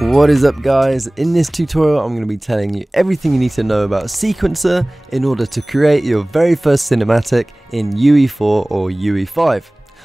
What is up guys? In this tutorial I'm going to be telling you everything you need to know about Sequencer in order to create your very first cinematic in UE4 or UE5.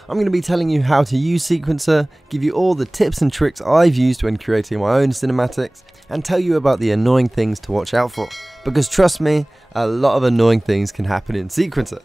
I'm going to be telling you how to use Sequencer, give you all the tips and tricks I've used when creating my own cinematics, and tell you about the annoying things to watch out for. Because trust me, a lot of annoying things can happen in Sequencer.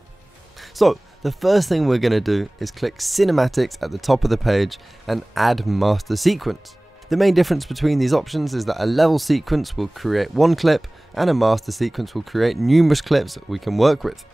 So, the first thing we're going to do is click Cinematics at the top of the page and add Master Sequence. The main difference between these options is that a level sequence will create one clip and a master sequence will create numerous clips we can work with.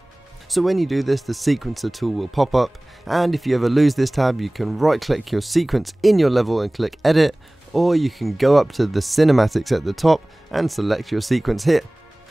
So when you do this the sequencer tool will pop up and if you ever lose this tab you can right click your sequence in your level and click edit or you can go up to the cinematics at the top and select your sequence here.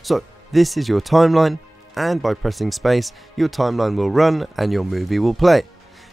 So this is your timeline and by pressing space your timeline will run and your movie will play.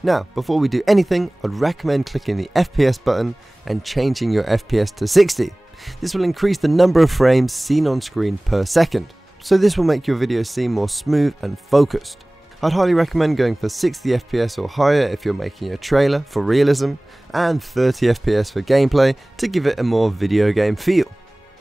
Now, before we do anything, I'd recommend clicking the FPS button and changing your FPS to 60. This will increase the number of frames seen on screen per second, so this will make your video seem more smooth and focused. I'd highly recommend going for 60 FPS or higher if you're making a trailer for realism, and 30 FPS for gameplay to give it a more video game feel.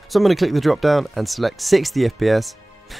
So I'm going to click the drop down and select 60 FPS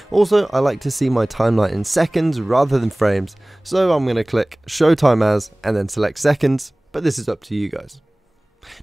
also, I like to see my timeline in seconds rather than frames, so I'm going to click show time as and then select seconds, but this is up to you guys.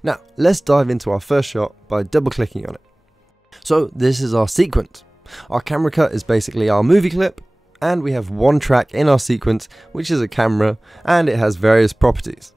Now, let's dive into our first shot by double clicking on it. So this is our sequence. Our camera cut is basically our movie clip, and we have one track in our sequence, which is a camera, and it has various properties.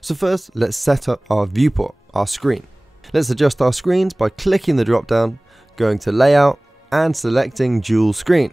So first, let's set up our viewport, our screen. Let's adjust our screens by clicking the drop down, going to layout, and selecting dual screen.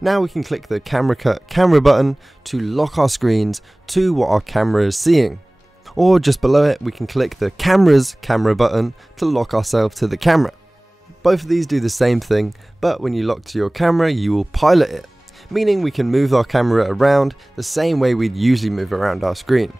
Now we can click the camera cut camera button to lock our screens to what our camera is seeing. Or just below it we can click the camera's camera button to lock ourselves to the camera. Both of these do the same thing, but when you lock to your camera you will pilot it, meaning we can move our camera around the same way we'd usually move around our screen.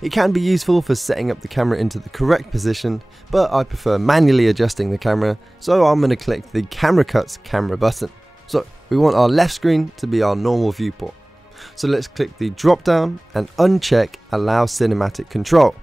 It can be useful for setting up the camera into the correct position, but I prefer manually adjusting the camera, so I'm going to click the camera cuts camera button. So we want our left screen to be our normal viewport. So let's click the drop down and uncheck allow cinematic control.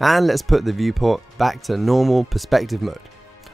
And let's put the viewport back to normal perspective mode.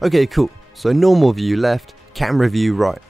Okay cool, so normal view left, camera view right.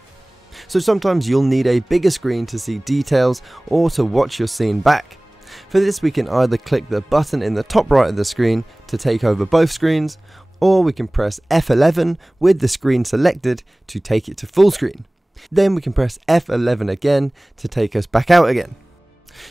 So sometimes you'll need a bigger screen to see details or to watch your scene back. For this we can either click the button in the top right of the screen to take over both screens, or we can press F11 with the screen selected to take it to full screen. Then we can press F11 again to take us back out again.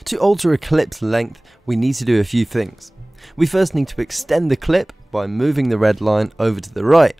To alter a clip's length, we need to do a few things. We first need to extend the clip by moving the red line over to the right.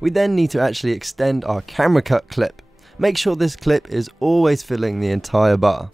We then need to actually extend our camera cut clip. Make sure this clip is always filling the entire bar.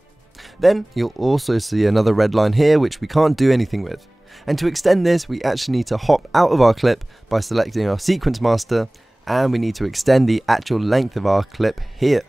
Then you'll also see another red line here which we can't do anything with. And to extend this we actually need to hop out of our clip by selecting our sequence master and we need to extend the actual length of our clip here.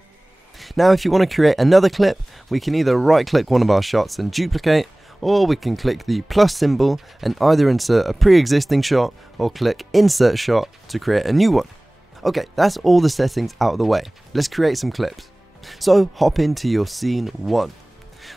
Now if you want to create another clip we can either right click one of our shots and duplicate or we can click the plus symbol and either insert a pre-existing shot or click insert shot to create a new one. Okay, that's all the settings out of the way. Let's create some clips. So hop into your scene 1.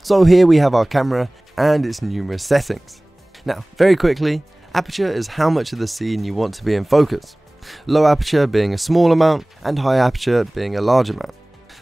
So here we have our camera and its numerous settings. Now, very quickly, aperture is how much of the scene you want to be in focus. Low aperture being a small amount and high aperture being a large amount.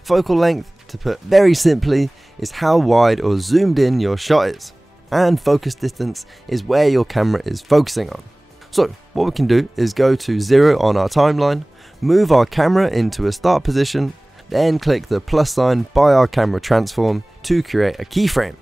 Focal length, to put very simply, is how wide or zoomed in your shot is. And focus distance is where your camera is focusing on. So what we can do is go to 0 on our timeline, move our camera into a start position then click the plus sign by our camera transform to create a keyframe.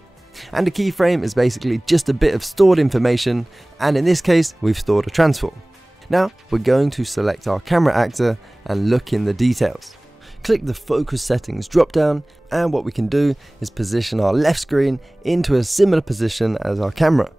And a keyframe is basically just a bit of stored information, and in this case, we've stored a transform. Now, we're going to select our camera actor and look in the details. Click the focus settings drop down, and what we can do is position our left screen into a similar position as our camera.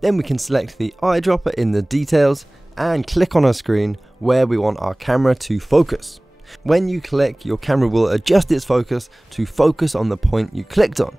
Then we can select the eyedropper in the details and click on our screen where we want our camera to focus. When you click, your camera will adjust its focus to focus on the point you clicked on.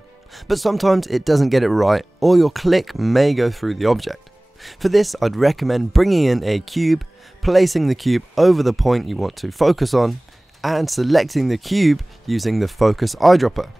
But sometimes it doesn't get it right, or your click may go through the object. For this, I'd recommend bringing in a cube, placing the cube over the point you want to focus on, and selecting the cube using the focus eyedropper.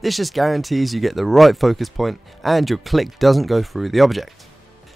This just guarantees you get the right focus point and your click doesn't go through the object.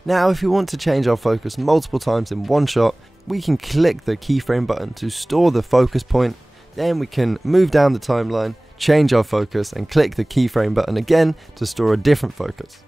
Now if you want to change our focus multiple times in one shot, we can click the keyframe button to store the focus point, then we can move down the timeline, change our focus and click the keyframe button again to store a different focus.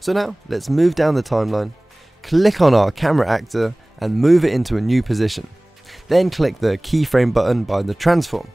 So now let's move down the timeline, click on our camera actor and move it into a new position. Then click the keyframe button by the transform.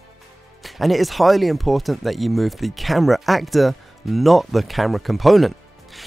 And it is highly important that you move the camera actor, not the camera component.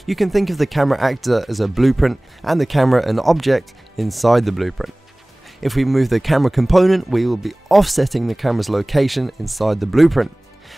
You can think of the camera actor as a blueprint and the camera an object inside the blueprint. If we move the camera component, we will be offsetting the camera's location inside the blueprint.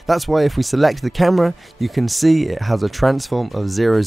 That's why if we select the camera, you can see it has a transform of 000.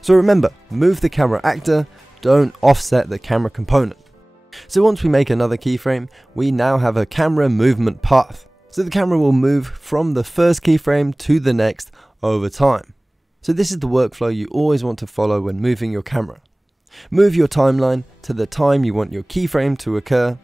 So remember, move the camera actor, don't offset the camera component. So once we make another keyframe, we now have a camera movement path. So the camera will move from the first keyframe to the next over time. So this is the workflow you always want to follow when moving your camera. Move your timeline to the time you want your keyframe to occur,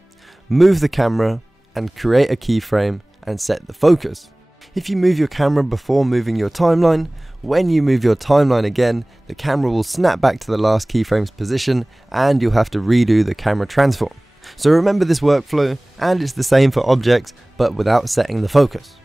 move the camera, and create a keyframe and set the focus. If you move your camera before moving your timeline, when you move your timeline again, the camera will snap back to the last keyframe's position and you'll have to redo the camera transform. So remember this workflow and it's the same for objects but without setting the focus.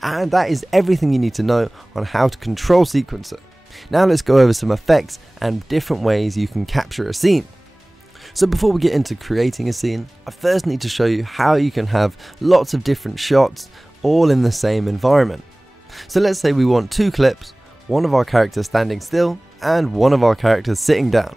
And that is everything you need to know on how to control Sequencer. Now let's go over some effects and different ways you can capture a scene. So before we get into creating a scene, I first need to show you how you can have lots of different shots all in the same environment. So let's say we want two clips, one of our characters standing still and one of our characters sitting down.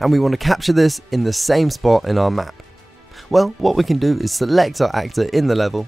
And we want to capture this in the same spot in our map. Well, what we can do is select our actor in the level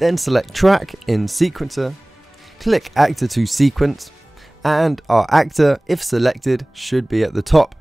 then select track in sequencer, click actor to sequence, and our actor, if selected, should be at the top.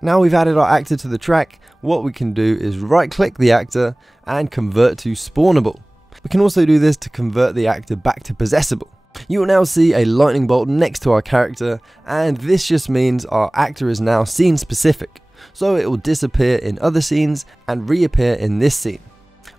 Now we've added our actor to the track, what we can do is right click the actor and convert to spawnable. We can also do this to convert the actor back to possessable. You will now see a lightning bolt next to our character and this just means our actor is now scene specific, so it will disappear in other scenes and reappear in this scene.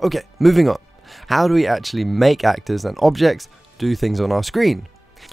Okay, moving on. How do we actually make actors and objects do things on our screen?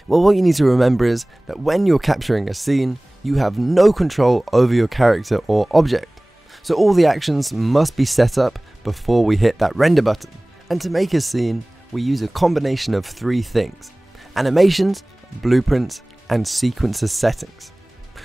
Well, what you need to remember is that when you're capturing a scene, you have no control over your character or object. So all the actions must be set up before we hit that render button. And to make a scene, we use a combination of three things. Animations, blueprints, and sequencer settings.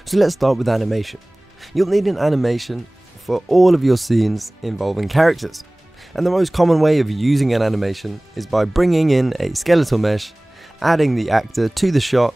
So let's start with animation. You'll need an animation for all of your scenes involving characters. And the most common way of using an animation is by bringing in a skeletal mesh, adding the actor to the shot,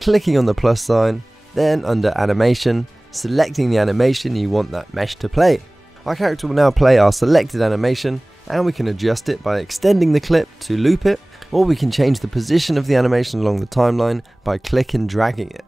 clicking on the plus sign, then under animation, selecting the animation you want that mesh to play. Our character will now play our selected animation and we can adjust it by extending the clip to loop it or we can change the position of the animation along the timeline by click and dragging it.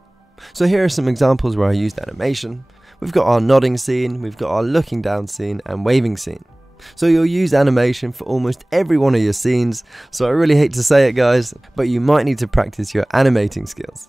So here are some examples where I used animation. We've got our nodding scene, we've got our looking down scene and waving scene. So you'll use animation for almost every one of your scenes, so I really hate to say it guys, but you might need to practice your animating skills.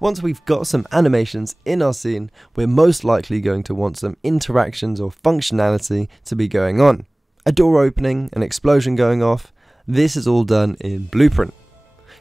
Once we've got some animations in our scene, we're most likely going to want some interactions or functionality to be going on. A door opening, an explosion going off, this is all done in Blueprint.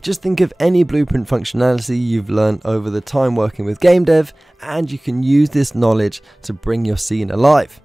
Just think of any Blueprint functionality you've learned over the time working with game dev and you can use this knowledge to bring your scene alive.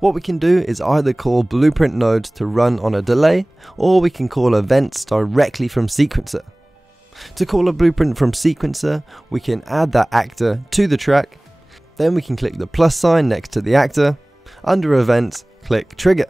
What we can do is either call blueprint nodes to run on a delay, or we can call events directly from sequencer. To call a blueprint from sequencer, we can add that actor to the track, then we can click the plus sign next to the actor, under events, click trigger.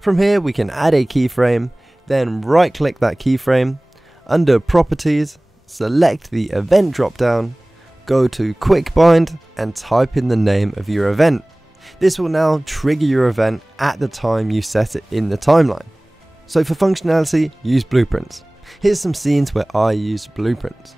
From here we can add a keyframe, then right click that keyframe, under properties, select the event dropdown, go to quick bind and type in the name of your event. This will now trigger your event at the time you set it in the timeline. So for functionality, use blueprints. Here's some scenes where I used blueprints.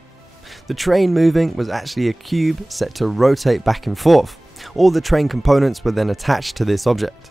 The train moving was actually a cube set to rotate back and forth. All the train components were then attached to this object.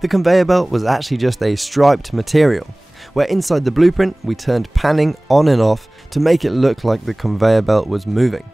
The conveyor belt was actually just a striped material, where inside the blueprint we turned panning on and off to make it look like the conveyor belt was moving.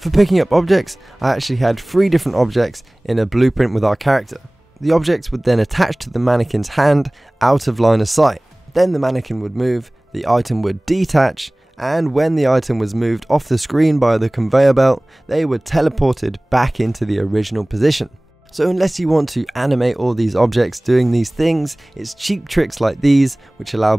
For picking up objects, I actually had three different objects in a blueprint with our character. The objects would then attach to the mannequin's hand out of line of sight. Then the mannequin would move, the item would detach, and when the item was moved off the screen by the conveyor belt, they were teleported back into the original position. So unless you want to animate all these objects doing these things, it's cheap tricks like these which allow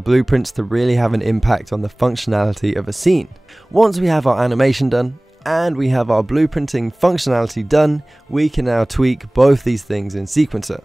blueprints to really have an impact on the functionality of a scene. Once we have our animation done, and we have our blueprinting functionality done, we can now tweak both these things in Sequencer.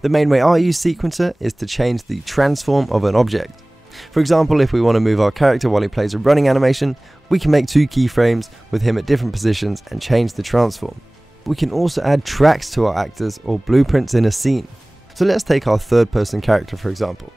The main way I use Sequencer is to change the transform of an object. For example, if we want to move our character while he plays a running animation, we can make two keyframes with him at different positions and change the transform. We can also add tracks to our actors or blueprints in a scene. So let's take our third person character for example.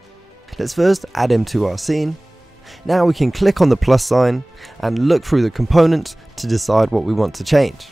Let's first add him to our scene. Now we can click on the plus sign and look through the component to decide what we want to change.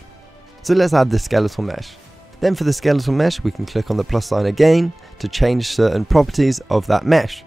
So let's add the skeletal mesh. Then for the skeletal mesh we can click on the plus sign again to change certain properties of that mesh.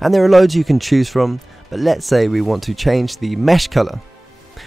And there are loads you can choose from, but let's say we want to change the mesh color.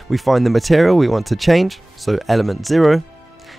We find the material we want to change, so element 0,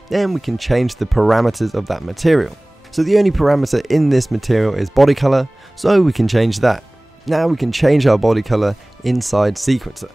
then we can change the parameters of that material. So the only parameter in this material is body color, so we can change that. Now we can change our body color inside Sequencer.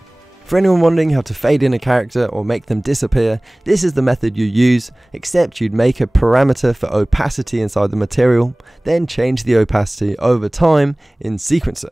For anyone wondering how to fade in a character or make them disappear, this is the method you use, except you'd make a parameter for opacity inside the material, then change the opacity over time in Sequencer.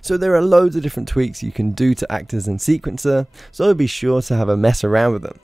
So there are loads of different tweaks you can do to actors in Sequencer, so be sure to have a mess around with them.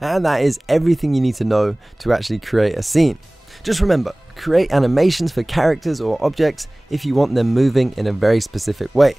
And that is everything you need to know to actually create a scene. Just remember, create animations for characters or objects if you want them moving in a very specific way.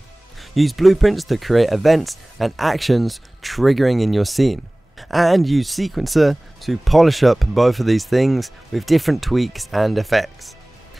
Use blueprints to create events and actions triggering in your scene. And use Sequencer to polish up both of these things with different tweaks and effects.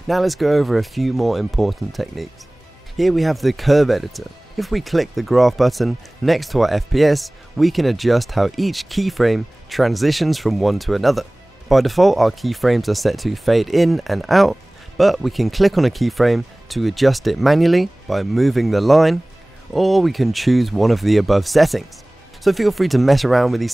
Now let's go over a few more important techniques. Here we have the curve editor. If we click the graph button next to our FPS, we can adjust how each keyframe transitions from one to another. By default our keyframes are set to fade in and out, but we can click on a keyframe to adjust it manually by moving the line, or we can choose one of the above settings. So feel free to mess around with these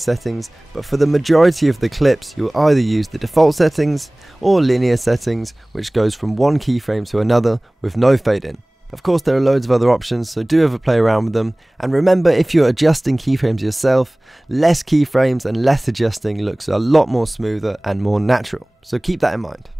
settings, but for the majority of the clips you'll either use the default settings or linear settings which goes from one keyframe to another with no fade in. Of course there are loads of other options so do a play around with them and remember if you're adjusting keyframes yourself, less keyframes and less adjusting looks a lot more smoother and more natural, so keep that in mind.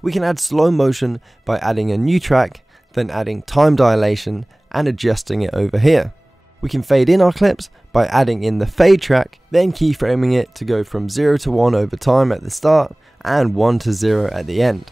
We can add slow motion by adding a new track, then adding time dilation and adjusting it over here. We can fade in our clips by adding in the fade track, then keyframing it to go from 0 to 1 over time at the start and 1 to 0 at the end.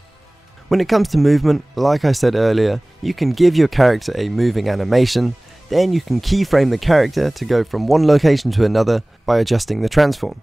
When it comes to movement, like I said earlier, you can give your character a moving animation, then you can keyframe the character to go from one location to another by adjusting the transform.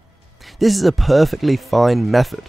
This is a perfectly fine method,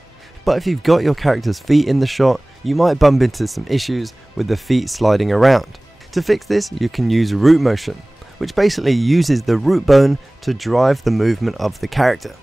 but if you've got your character's feet in the shot, you might bump into some issues with the feet sliding around. To fix this, you can use root motion, which basically uses the root bone to drive the movement of the character.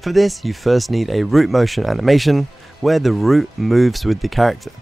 For this, you first need a root motion animation, where the root moves with the character.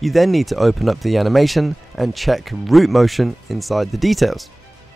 You then need to open up the animation and check root motion inside the details.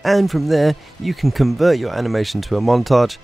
And from there, you can convert your animation to a montage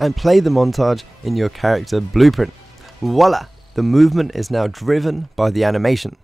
and play the montage in your character blueprint. Voila! The movement is now driven by the animation.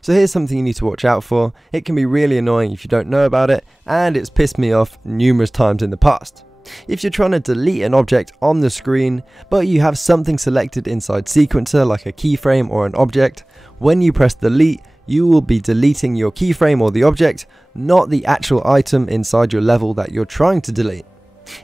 So here's something you need to watch out for. It can be really annoying if you don't know about it, and it's pissed me off numerous times in the past. If you're trying to delete an object on the screen, but you have something selected inside Sequencer like a keyframe or an object, when you press delete, you will be deleting your keyframe or the object, not the actual item inside your level that you're trying to delete.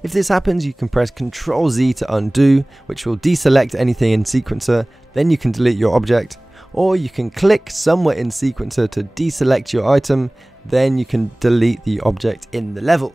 If this happens, you can press Ctrl Z to undo, which will deselect anything in Sequencer, then you can delete your object, or you can click somewhere in Sequencer to deselect your item, then you can delete the object in the level.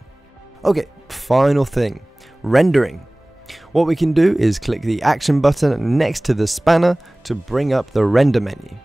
Okay, final thing, rendering. What we can do is click the action button next to the spanner to bring up the render menu.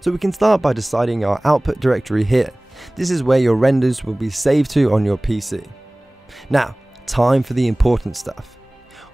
So we can start by deciding our output directory here. This is where your renders will be saved to on your PC. Now, time for the important stuff.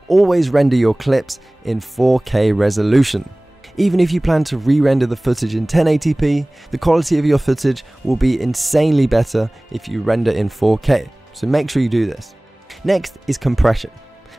Always render your clips in 4K resolution. Even if you plan to re-render the footage in 1080p, the quality of your footage will be insanely better if you render in 4K so make sure you do this. Next is compression.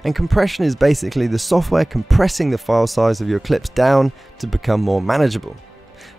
And compression is basically the software compressing the file size of your clips down to become more manageable.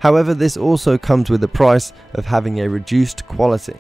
However, this also comes with the price of having a reduced quality.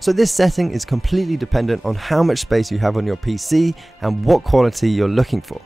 So this setting is completely dependent on how much space you have on your PC and what quality you're looking for.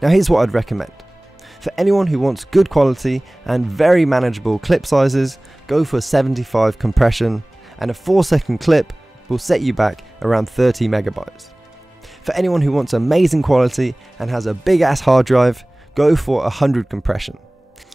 Now here's what I'd recommend. For anyone who wants good quality and very manageable clip sizes, go for 75 compression and a 4 second clip will set you back around 30 megabytes. For anyone who wants amazing quality and has a big ass hard drive, go for 100 compression.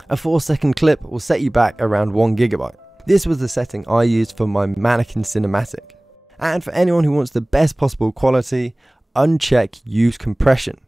A 4 second clip will set you back around 1 gigabyte. This was the setting I used for my Mannequin Cinematic. And for anyone who wants the best possible quality, uncheck use compression,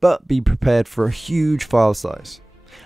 but be prepared for a huge file size.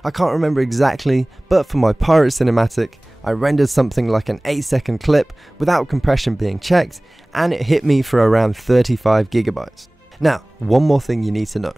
I can't remember exactly, but for my Pirate Cinematic, I rendered something like an 8 second clip without compression being checked, and it hit me for around 35 gigabytes. Now, one more thing you need to know.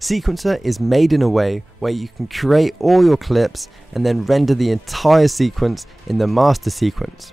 Sequencer is made in a way where you can create all your clips and then render the entire sequence in the master sequence.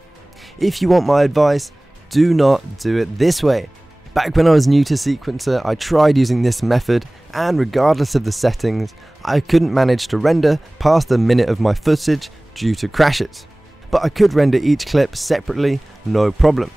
If you want my advice, do not do it this way. Back when I was new to Sequencer, I tried using this method and regardless of the settings, I couldn't manage to render past a minute of my footage due to crashes. But I could render each clip separately, no problem.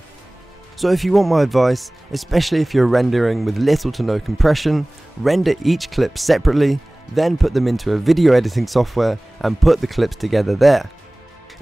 So if you want my advice, especially if you're rendering with little to no compression, render each clip separately, then put them into a video editing software and put the clips together there.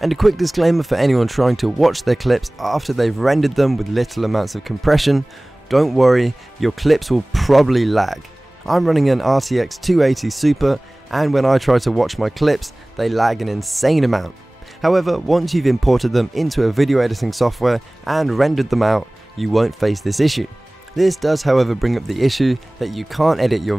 And a quick disclaimer for anyone trying to watch their clips after they've rendered them with little amounts of compression, don't worry, your clips will probably lag. I'm running an RTX 280 Super and when I try to watch my clips, they lag an insane amount. However, once you've imported them into a video editing software and rendered them out, you won't face this issue. This does however bring up the issue that you can't edit your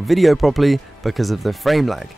video properly because of the frame lag.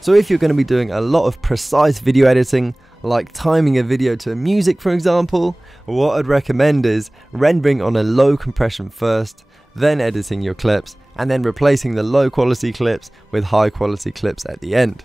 So if you're going to be doing a lot of precise video editing, like timing a video to music for example, what I'd recommend is rendering on a low compression first, then editing your clips, and then replacing the low quality clips with high quality clips at the end.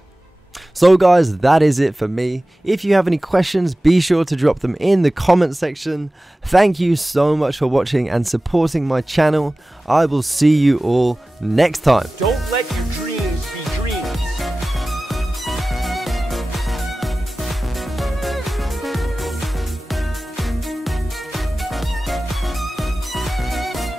So guys, that is it for me. If you have any questions, be sure to drop them in the comment section. Thank you so much for watching and supporting my channel. I will see you all next time. Don't let